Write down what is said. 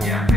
yeah.